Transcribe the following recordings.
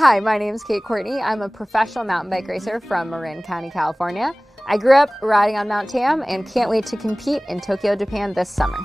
Hi, my name is Kate Courtney. I'm a professional mountain bike racer from Marin County, California. I grew up riding on Mount Tam and can't wait to compete in Tokyo, Japan this summer.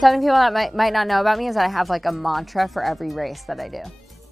Something people that might, might not know about me is that I have like a mantra for every race that I do.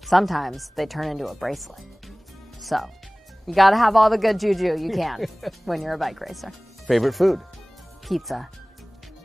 Sometimes they turn into a bracelet. So you got to have all the good juju you can when you're a bike racer. Favorite food? Pizza.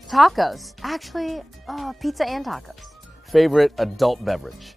Tacos. Actually, oh, pizza and tacos. Favorite adult beverage?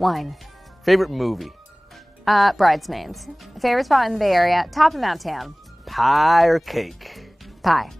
Wine. Favorite movie? Uh, bridesmaids. Favorite spot in the Bay Area? Top of Mount Tam. Pie or cake? Pie.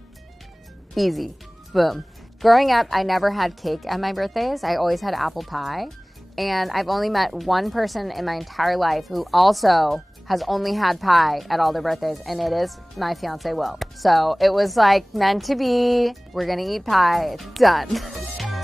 Easy. Boom. Growing up, I never had cake at my birthdays. I always had apple pie. And I've only met one person in my entire life who also has only had pie at all their birthdays, and it is my fiance Will. So it was like meant to be. We're gonna eat pie. It's done.